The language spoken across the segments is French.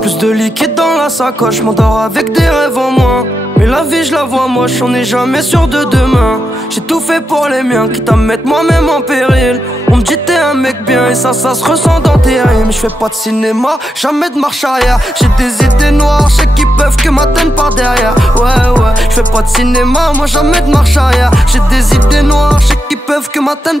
Plus de liquide dans la sacoche, m'endors avec des rêves en moins. Mais la vie, je la vois moche, on n'est jamais sûr de demain. J'ai tout fait pour les miens, quitte à mettre moi-même en péril. On me dit t'es un mec bien, et ça, ça se ressent dans tes rimes. Je fais pas de cinéma, jamais de marche arrière. J'ai des idées noires, je sais qu'ils peuvent que m'atteignent par derrière. Ouais, ouais, je fais pas de cinéma, moi jamais de marche arrière. J'ai des idées noires, je sais qu'ils peuvent que m'atteignent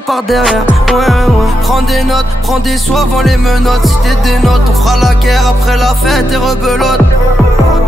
par derrière. Ouais, ouais. Prends des notes, prends des soins avant les menottes. Si t'es des notes, on fera la guerre après la fête et rebelote.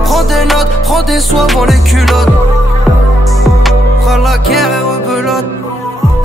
Prends des notes, prends des soins avant les culottes. Fera la guerre.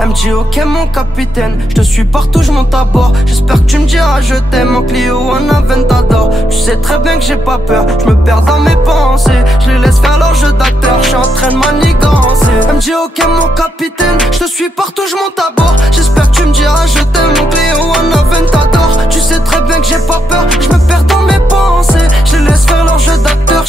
Elle me dit ok mon capitaine, je te suis partout, je monte à bord. J'espère que tu me diras je t'aime. En Clio en Aventador. Tu sais très bien que j'ai pas peur, je me perds dans mes pensées. Je les laisse faire leur jeu d'acteur, je suis en train de manigancer. Elle me dit ok mon capitaine, je te suis partout, je monte à bord. J'espère que tu me diras je t'aime en Clio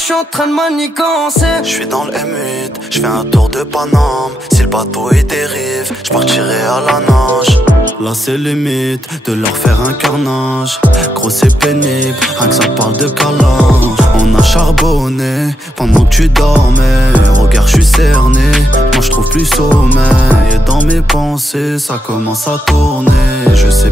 suis en train de manigancer. Je suis dans le M8, je fais un tour de Paname. Si le bateau il dérive, je partirai à la nage. Là c'est limite de leur faire un carnage. Gros c'est pénible, rien que ça parle de calange On a charbonné pendant que tu dormais. Regarde je suis cerné, moi je trouve plus sommeil. Et dans mes pensées ça commence à tourner. Je sais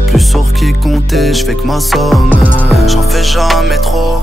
plus sur qui compter, je fais que ma somme. J'en fais jamais trop,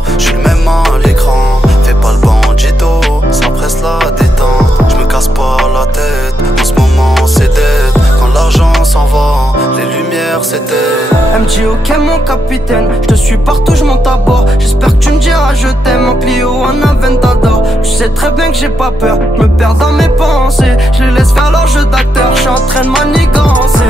dit ok mon capitaine, je te suis partout, je monte à bord. J'espère que tu me diras je t'aime. En Clio en Aventador. Tu sais très bien que j'ai pas peur, me perds dans mes pensées. Je les laisse faire leur jeu d'acteur, je suis en train de manigancer.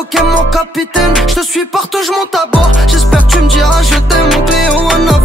Ok mon capitaine, je te suis partout, je monte à bord. J'espère que tu me diras je t'aime. En Clio en